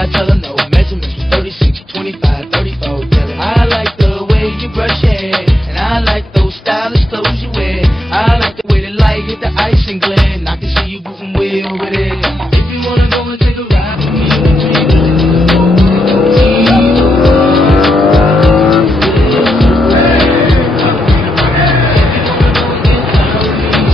I tell her no? Measurements was 36, 25, 34. Tell her I like the way you brush hair, and I like those stylish clothes you wear. I like the way the light hit the ice and glint. I can see you moving way over there.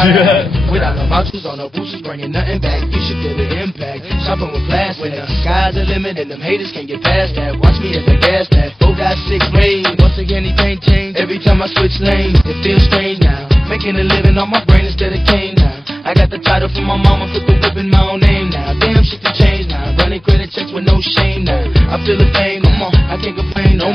Without no vouchers on no boosters, bringing nothing back. You should feel the impact. Shopping with plastic. When the sky's the limit, and them haters can't get past that. Watch me at the gas tag. Four got six range. Once again, he can't change. Every time I switch lanes, it feels strange now. Making a living on my brain instead of cane now. I got the title from my mama, flip the whip in my own name now. Damn, shit can change now. Running credit checks with no shame now. I feel the fame, come on, I can't complain no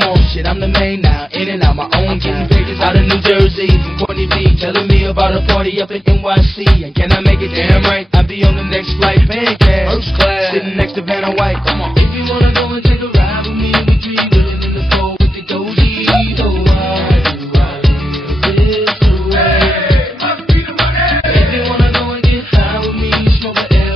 more. Shit, I'm the main now. In and out my own getting pages out of New Jersey from Courtney B. Telling me about a party up in NYC. And can I make it damn right? I'll be on the next flight, paying cash. First class, sitting next to Vanna White. Come on. If you wanna go and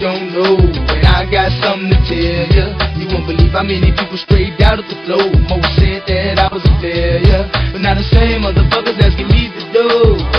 don't know, and I got something to tell ya. You won't believe how many people straight out of the flow. Most said that I was a failure, but now the same motherfuckers asking me to do.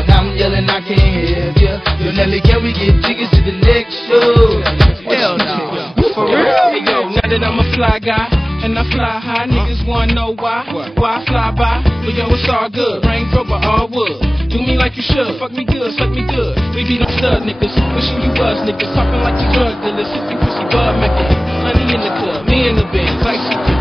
And I'm yelling, I can't help ya. Yo, Nelly, can we get tickets to the next show? Hell no. For real? Yo, now that I'm a fly guy and I fly high, niggas wanna know why? Why I fly by? But yo, it's all good. Range Rover, all wood. Do me like you should. Fuck me good, suck me good. We be them stud niggas. Wishing you was niggas. Talking like you drug dealers. Sipping pussy bud mecca. Honey in the club, me in the Benz. Like secret.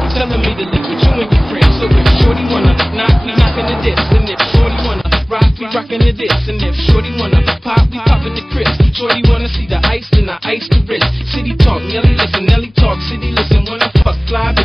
Telling me to leave with you and your friends. So if Shorty wanna knock, we knocking the diss. And if Shorty wanna rock, we rocking the diss. And if Shorty wanna pop, we popping the crisp. Shorty wanna see the ice, then I ice the wrist. City talk, Nelly listen,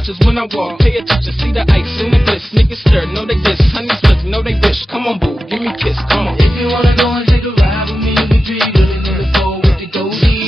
bitches when I walk. Pay attention, see the ice in the bliss. Niggas stir, know they diss. Honey split, know they wish. Come on, boo, give me a kiss, come on. If you wanna go and take a ride with me, we three willing in the with the dozy.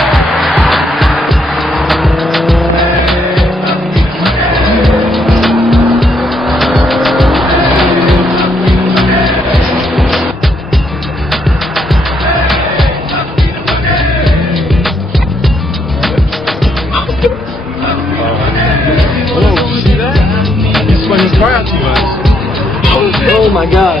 My god.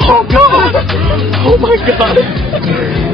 Oh god. Oh my god.